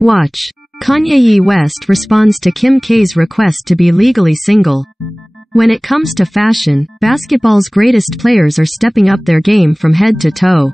Watch. Kanye West responds to Kim K's request to be legally single. When it comes to fashion, basketball's greatest players are stepping up their game from head to toe.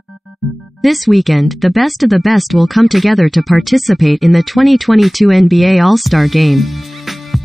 This weekend, the best of the best will come together to participate in the 2022 NBA All-Star Game.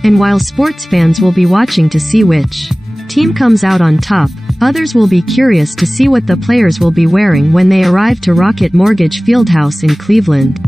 And while sports fans will be watching to see which team comes out on top, others will be curious to see what the players will be wearing when they arrive to Rocket Mortgage Fieldhouse in Cleveland.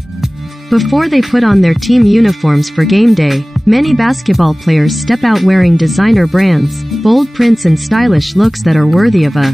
Before they put on their team uniforms for game day, many basketball players step out wearing designer brands, bold prints and stylish looks that are worthy of a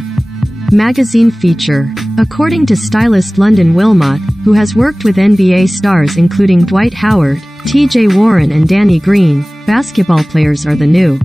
magazine feature. According to stylist London Wilmot, who has worked with NBA stars including Dwight Howard, TJ Warren and Danny Green, basketball players are the new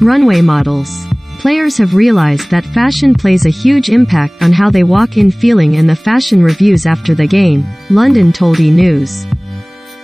runway models. Players have realized that fashion plays a huge impact on how they walk in feeling in the fashion reviews after the game, London told E! News.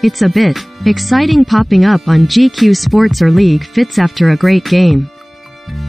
It's a bit exciting popping up on GQ Sports or League fits after a great game.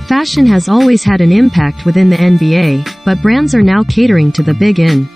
Fashion has always had an impact within the NBA, but brands are now catering to the big in.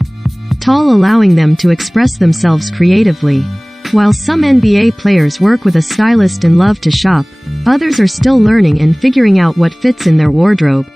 Tall allowing them to express themselves creatively. While some NBA players work with a stylist and love to shop, others are still learning and figuring out what fits in their wardrobe.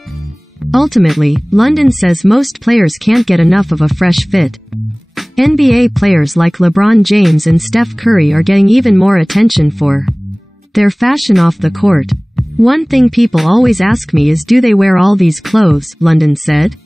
Ultimately, London says most players can't get enough of a fresh fit. NBA players like LeBron James and Steph Curry are getting even more attention for their fashion off the court. One thing people always ask me is do they wear all these clothes, London said.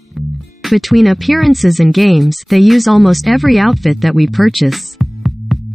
Between appearances and games, they use almost every outfit that we purchase.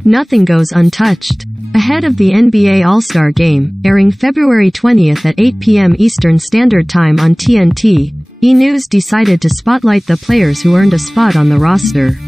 Nothing goes untouched. Ahead of the NBA All-Star Game, airing February 20th at 8 p.m. Eastern Standard Time on TNT, E! News decided to spotlight the players who earned a spot on the roster.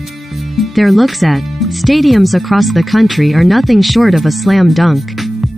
Their looks at stadiums across the country are nothing short of a slam dunk.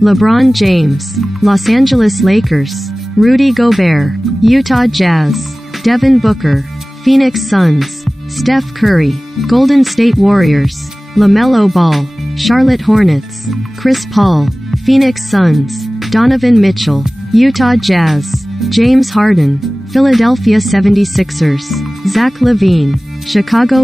LeBron James, Los Angeles Lakers, Rudy Gobert, Utah Jazz, Devin Booker, Phoenix Suns, Steph Curry, Golden State Warriors, LaMelo Ball, Charlotte Hornets, Chris Paul, Phoenix Suns, Donovan Mitchell, Utah Jazz, James Harden, Philadelphia 76ers, Zach LaVine, Chicago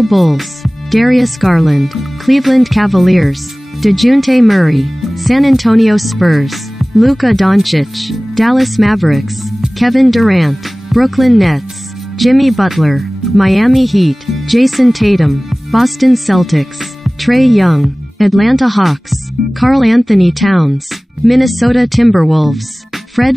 Bulls, Darius Garland, Cleveland Cavaliers, DeJounte Murray, San Antonio Spurs, Luka Doncic, Dallas Mavericks, Kevin Durant, Brooklyn Nets, Jimmy Butler, Miami Heat, Jayson Tatum, Boston Celtics, Trae Young, Atlanta Hawks, Karl Anthony Towns, Minnesota Timberwolves, Fred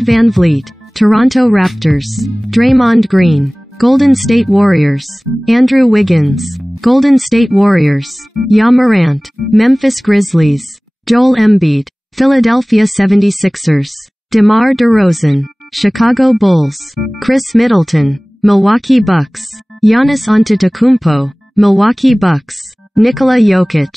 VanVleet, Toronto Raptors, Draymond Green, Golden State Warriors, Andrew Wiggins, Golden State Warriors, Ja Morant, Memphis Grizzlies, Joel Embiid, Philadelphia 76ers, DeMar DeRozan, Chicago Bulls, Khris Middleton, Milwaukee Bucks, Giannis Antetokounmpo, Milwaukee Bucks, Nikola Jokic,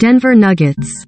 Denver Nuggets,